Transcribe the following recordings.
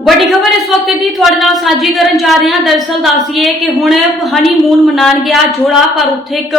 ਵੱਡੀ ਖਬਰ ਇਸ ਵਕਤ ਦੀ ਤੁਹਾਡੇ ਨਾਲ ਸਾਂਝੀ ਕਰਨ ਜਾ ਰਹੇ ਹਾਂ। ਦਰਸਲ ਦੱਸੀਏ ਕਿ ਹੁਣ ਹਨੀਮੂਨ ਮਨਾਣ ਗਿਆ ਜੋੜਾ, ਪਰ ਉੱਥੇ ਇੱਕ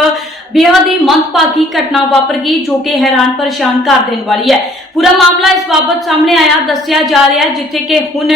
ਬੇਹੱਦ ਹੀ ਮੰਦਭਾਗੀ ਘਟਨਾ ਵਾਪਰ ਗਈ, ਜੋ ਕਿ ਹੈਰਾਨ ਪਰੇਸ਼ਾਨ ਕਰ ਦੇਣ ਵਾਲੀ ਹੈ। ਪੂਰਾ ਮਾਮਲਾ ਇਸ ਬਾਬਤ ਸਾਹਮਣੇ ਆਇਆ, ਦੱਸਿਆ ਜਾ ਰਿਹਾ ਹੈ, ਜਿੱਥੇ ਕਿ ਹੁਣ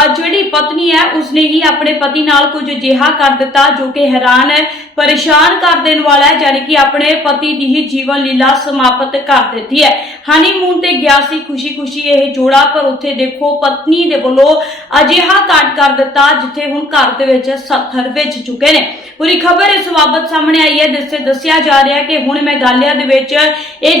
ਜਿਹੜੀ ਪਤਨੀ ਹੈ, ਉਸਨੇ ਹੀ ਆਪਣੇ ਪਤੀ ਨਾਲ ਕੁਝ ਅਜਿਹਾ ਕਰ ਦਿੱਤਾ, ਜੋ ਕਿ ਹੈਰਾਨ, ਪਰੇਸ਼ਾਨ ਕਰ ਦੇਣ ਵਾਲਾ ਹੈ, ਜਾਣੀ ਕਿ ਆਪਣੇ ਪਤੀ ਦੀ ਹੀ ਜੀਵਨ ਲੀਲਾ ਸਮਾਪਤ ਕਰ ਦਿੱਤੀ ਹੈ। ਹਨੀਮੂਨ ਤੇ ਗਿਆ ਸੀ ਖੁਸ਼ੀ-ਖੁਸ਼ੀ ਇਹ ਜੋੜਾ ਪਰ ਉੱਥੇ ਦੇਖੋ ਪਤਨੀ ਦੇ ਵੱਲੋਂ ਅਜਿਹਾ ਕਾਟ ਕਰ ਦਿੱਤਾ ਜਿੱਥੇ ਹੁਣ ਘਰ ਦੇ ਵਿੱਚ ਸੱਥਰ ਵਿੱਚ ਚੁੱਕੇ ਨੇ। ਪੂਰੀ ਖਬਰ ਇਸ ਬਾਬਤ ਸਾਹਮਣੇ ਆਈ ਹੈ, ਜਿਸ ਤੇ ਦੱਸਿਆ ਜਾ ਰਿਹਾ ਕਿ ਹੁਣ ਮੈਗਾਲਿਆ ਦੇ ਵਿੱਚ ਇਹ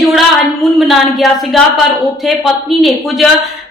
ਜੋੜਾ ਹਨੀਮੂਨ ਮਨਾਉਣ ਗਿਆ ਸੀਗਾ, ਪਰ ਉੱਥੇ ਪਤਨੀ ਨੇ ਕੁਝ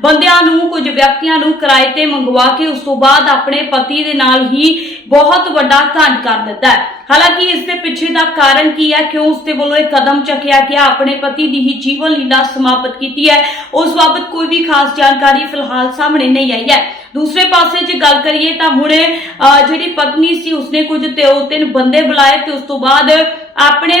ਬੰਦਿਆਂ ਨੂੰ, ਕੁਝ ਵਿਅਕਤੀਆਂ ਨੂੰ ਕਿਰਾਏ ਤੇ ਮੰਗਵਾ ਕੇ ਉਸ ਤੋਂ ਬਾਅਦ ਆਪਣੇ ਪਤੀ ਦੇ ਨਾਲ ਹੀ ਬਹੁਤ ਵੱਡਾ ਕਾਂਡ ਕਰ ਦਿੱਤਾ ਹੈ। ਹਾਲਾਂਕਿ ਇਸ ਦੇ ਪਿੱਛੇ ਦਾ ਕਾਰਨ ਕੀ ਹੈ? ਕਿਉਂ ਉਸ ਦੇ ਵੱਲੋਂ ਇਹ ਕਦਮ ਚੱਕਿਆ ਗਿਆ? ਆਪਣੇ ਪਤੀ ਦੀ ਹੀ ਜੀਵਨ ਲੀਲਾ ਸਮਾਪਤ ਕੀਤੀ ਹੈ। ਉਸ ਬਾਬਤ ਕੋਈ ਵੀ ਖਾਸ ਜਾਣਕਾਰੀ ਫਿਲਹਾਲ ਸਾਹਮਣੇ ਨਹੀਂ ਆਈ ਹੈ। ਦੂਸਰੇ ਪਾਸੇ ਜੇ ਗੱਲ ਕਰੀਏ ਤਾਂ ਹੁਣ ਅਹ, ਜਿਹੜੀ ਪਤਨੀ ਸੀ ਉਸਨੇ ਕੁਝ ਤੇ ਤਿੰਨ ਬੰਦੇ ਬੁਲਾਏ ਤੇ ਉਸ ਤੋਂ ਬਾਅਦ ਆਪਣੇ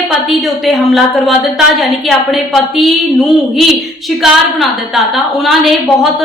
ਪਤੀ ਦੇ ਉੱਤੇ ਹਮਲਾ ਕਰਵਾ ਦਿੱਤਾ ਯਾਨੀ ਕਿ ਆਪਣੇ ਪਤੀ ਨੂੰ ਹੀ ਸ਼ਿਕਾਰ ਬਣਾ ਦਿੱਤਾ। ਤਾਂ ਉਹਨਾਂ ਨੇ ਬਹੁਤ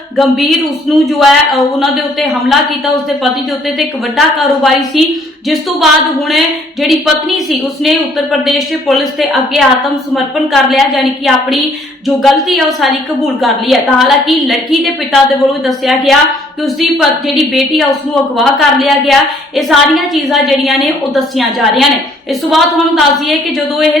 ਗੰਭੀਰ ਉਸ ਨੂੰ ਜੋ ਹੈ ਉਹਨਾਂ ਦੇ ਉੱਤੇ ਹਮਲਾ ਕੀਤਾ, ਉਸਦੇ ਪਤੀ ਦੇ ਉੱਤੇ ਤੇ ਇੱਕ ਵੱਡਾ ਕਾਰੋਬਾਰੀ ਸੀ। ਜਿਸ ਤੋਂ ਬਾਅਦ ਹੁਣ ਜਿਹੜੀ ਪਤਨੀ ਸੀ, ਉਸਨੇ ਉੱਤਰ ਪ੍ਰਦੇਸ਼ ਦੇ ਪੁਲਿਸ ਦੇ ਅੱਗੇ ਆਤਮ ਸਮਰਪਣ ਕਰ ਲਿਆ, ਯਾਨੀ ਕਿ ਆਪਣੀ ਜੋ ਗਲਤੀ ਹੈ ਉਹ ਸਾਰੀ ਕਬੂਲ ਕਰ ਲਈ ਹੈ। ਤਾਂ ਹਾਲਾਂਕਿ ਲੜਕੀ ਦੇ ਪਿਤਾ ਦੇ ਵੱਲੋਂ ਦੱਸਿਆ ਗਿਆ ਕਿ ਉਸਦੀ ਪ- ਜਿਹੜੀ ਬੇਟੀ ਆ ਉਸ ਨੂੰ ਅਗਵਾ ਕਰ ਲਿਆ ਗਿਆ। ਇਹ ਸਾਰੀਆਂ ਚੀਜ਼ਾਂ ਜਿਹੜੀਆਂ ਨੇ, ਉਹ ਦੱਸੀਆਂ ਜਾ ਰਹੀਆਂ ਨੇ। ਇਸ ਤੋਂ ਬਾਅਦ ਤੁਹਾਨੂੰ ਦੱਸ ਦਈਏ ਕਿ ਜਦੋਂ ਇਹ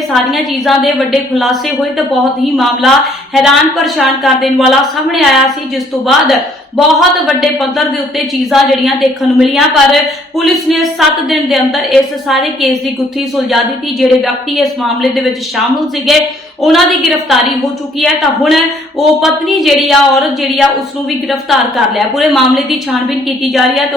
ਸਾਰੀਆਂ ਚੀਜ਼ਾਂ ਦੇ ਵੱਡੇ ਖੁਲਾਸੇ ਹੋਏ, ਤਾਂ ਬਹੁਤ ਹੀ ਮਾਮਲਾ ਹੈਰਾਨ ਪਰੇਸ਼ਾਨ ਕਰ ਦੇਣ ਵਾਲਾ ਸਾਹਮਣੇ ਆਇਆ ਸੀ, ਜਿਸ ਤੋਂ ਬਾਅਦ ਬਹੁਤ ਵੱਡੇ ਪੱਧਰ ਦੇ ਉੱਤੇ ਚੀਜ਼ਾਂ ਜਿਹੜੀਆਂ ਦੇਖਣ ਨੂੰ ਮਿਲੀਆਂ, ਪਰ ਪੁਲਿਸ ਨੇ 7 ਦਿਨ ਦੇ ਅੰਦਰ ਇਸ ਸਾਰੇ ਕੇਸ ਦੀ ਗੁੱਥੀ ਸੁਲਝਾ ਦਿੱਤੀ, ਜਿਹੜੇ ਵਿਅਕਤੀ ਇਸ ਮਾਮਲੇ ਦੇ ਵਿੱਚ ਸ਼ਾਮਲ ਸੀਗੇ, ਉਹਨਾਂ ਦੀ ਗ੍ਰਿਫਤਾਰੀ ਹੋ ਚੁੱਕੀ ਹੈ। ਤਾਂ ਹੁਣ ਉਹ ਪਤਨੀ ਜਿਹੜੀ ਆ, ਔਰਤ ਜਿਹੜੀ ਆ ਉਸ ਨੂੰ ਵੀ ਗ੍ਰਿਫਤਾਰ ਕਰ ਲਿਆ। ਪੂਰੇ ਮਾਮਲੇ ਦੀ ਛਾਣਬੀਨ ਕੀਤੀ ਜਾ ਰਹੀ ਹੈ ਤੇ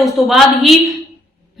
ਉਸ ਤੋਂ ਬਾਅਦ ਹੀ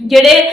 ਜਿਹੜੇ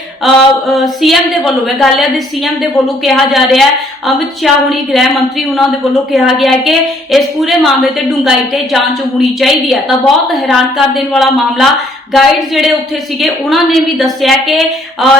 ਸੀਐਮ ਦੇ ਵੱਲੋਂ ਹੈ ਮੇਘਾਲਿਆ ਦੇ ਸੀਐਮ ਦੇ ਵੱਲੋਂ ਕਿਹਾ ਜਾ ਰਿਹਾ ਹੈ, ਅਮਿਤ ਸ਼ਾਹ ਹੁਣੀ, ਗ੍ਰਹਿ ਮੰਤਰੀ, ਉਹਨਾਂ ਦੇ ਵੱਲੋਂ ਕਿਹਾ ਗਿਆ ਹੈ ਕਿ ਇਸ ਪੂਰੇ ਮਾਮਲੇ ਤੇ ਡੂੰਘਾਈ ਤੇ ਜਾਂਚ ਹੋਣੀ ਚਾਹੀਦੀ ਹੈ। ਤਾਂ ਬਹੁਤ ਹੈਰਾਨ ਕਰ ਦੇਣ ਵਾਲਾ ਮਾਮਲਾ ਗਾਈਡ ਜਿਹੜੇ ਉੱਥੇ ਸੀਗੇ, ਉਹਨਾਂ ਨੇ ਵੀ ਦੱਸਿਆ ਕਿ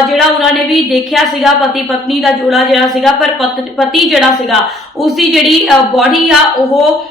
ਜਿਹੜਾ ਉਹਨਾਂ ਨੇ ਵੀ ਦੇਖਿਆ ਸੀਗਾ ਪਤੀ ਪਤਨੀ ਦਾ ਜੋੜਾ ਜਿਹੜਾ ਸੀਗਾ, ਪਰ ਪਤ- ਪਤੀ ਜਿਹੜਾ ਸੀਗਾ ਉਸ ਦੀ ਜਿਹੜੀ ਬੋਡੀ ਆ, ਉਹ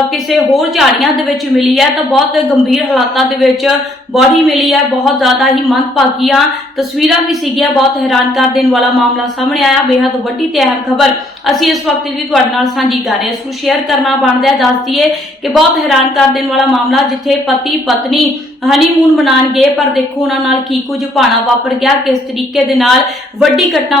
ਕਿਸੇ ਹੋਰ ਝਾੜੀਆਂ ਦੇ ਵਿੱਚ ਮਿਲੀ ਹੈ ਤਾਂ ਬਹੁਤ ਗੰਭੀਰ ਹਾਲਾਤਾਂ ਦੇ ਵਿੱਚ ਬਾਡੀ ਮਿਲੀ ਹੈ, ਬਹੁਤ ਜ਼ਿਆਦਾ ਹੀ ਮੰਦਭਾਗੀਆਂ ਤਸਵੀਰਾਂ ਵੀ ਸੀਗੀਆਂ, ਬਹੁਤ ਹੈਰਾਨ ਕਰ ਦੇਣ ਵਾਲਾ ਮਾਮਲਾ ਸਾਹਮਣੇ ਆਇਆ ਬੇहद ਵੱਡੀ ਤੇ ਅਹਿਮ ਖਬਰ। ਅਸੀਂ ਇਸ ਵਕਤ ਵੀ ਤੁਹਾਡੇ ਨਾਲ ਸਾਂਝੀ ਕਰ ਰਹੇ ਹਾਂ, ਇਸ ਨੂੰ ਸ਼ੇਅਰ ਕਰਨਾ ਬਣਦਾ ਹੈ, ਦੱਸ ਦਈਏ ਕਿ ਬਹੁਤ ਹੈਰਾਨ ਕਰ ਦੇਣ ਵਾਲਾ ਮਾਮਲਾ ਜਿੱਥੇ ਪਤੀ, ਪਤਨੀ ਹਨੀਮੂਨ ਮਨਾਉਣ ਗਏ ਪਰ ਦੇਖੋ ਉਹਨਾਂ ਨਾਲ ਕੀ ਕੁਝ ਭਾਣਾ ਵਾਪਰ ਗਿਆ, ਕਿਸ ਤਰੀਕੇ ਦੇ ਨਾਲ ਵੱਡੀ ਘਟਨਾ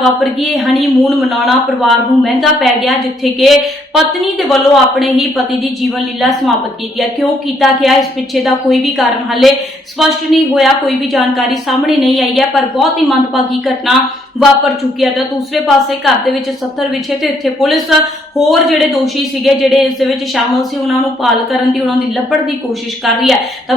ਵਾਪਰ ਗਈ, ਇਹ ਹਨੀਮੂਨ ਮਨਾਉਣਾ ਪਰਿਵਾਰ ਨੂੰ ਮਹਿੰਗਾ ਪੈ ਗਿਆ, ਜਿੱਥੇ ਕਿ ਪਤਨੀ ਦੇ ਵੱਲੋਂ ਆਪਣੇ ਹੀ ਪਤੀ ਦੀ ਜੀਵਨ ਲੀਲਾ ਸਮਾਪਤ ਕੀਤੀ ਹੈ। ਕਿਉਂ ਕੀਤਾ ਗਿਆ? ਇਸ ਪਿੱਛੇ ਦਾ ਕੋਈ ਵੀ ਕਾਰਨ ਹਾਲੇ ਸਪਸ਼ਟ ਨਹੀਂ ਹੋਇਆ। ਕੋਈ ਵੀ ਜਾਣਕਾਰੀ ਸਾਹਮਣੇ ਨਹੀਂ ਆਈ ਹੈ, ਪਰ ਬਹੁਤ ਹੀ ਮੰਦਭਾਗੀ ਘਟਨਾ ਵਾਪਰ ਚੁੱਕੀ ਹੈ। ਤਾਂ ਦੂਸਰੇ ਪਾਸੇ ਘਰ ਦੇ ਵਿੱਚ 70 ਵਿਛੇ ਤੇ ਇੱਥੇ ਪੁਲਿਸ ਹੋਰ ਜਿਹੜੇ ਦੋਸ਼ੀ ਸੀਗੇ, ਜਿਹੜੇ ਇਸ ਦੇ ਵਿੱਚ ਸ਼ਾਮਲ ਸੀ, ਉਹਨਾਂ ਨੂੰ ਭਾਲ ਕਰਨ ਦੀ, ਉਹਨਾਂ ਦੀ ਲੱਭਣ ਦੀ ਕੋਸ਼ਿਸ਼ ਕਰ ਰਹੀ ਹੈ। ਤਾਂ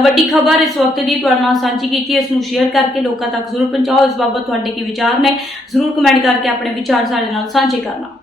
ਵੱਡੀ ਖਬਰ ਇਸ ਵਕਤ ਦੀ ਤੁਹਾਡੇ ਨਾਲ ਸਾਂਝੀ ਕੀਤੀ ਇਸ ਨੂੰ ਸ਼ੇਅਰ ਕਰਕੇ ਲੋਕਾਂ ਤੱਕ ਜ਼ਰੂਰ ਪਹੁੰਚਾਓ। ਇਸ ਬਾਬਤ ਤੁਹਾਡੇ ਕੀ ਵਿਚਾਰ ਨੇ, ਜ਼ਰੂਰ ਕਮੈਂਟ ਕਰਕੇ ਆਪਣੇ ਵਿਚਾਰ ਸਾਡੇ ਨਾਲ ਸਾਂਝੇ ਕਰਨਾ।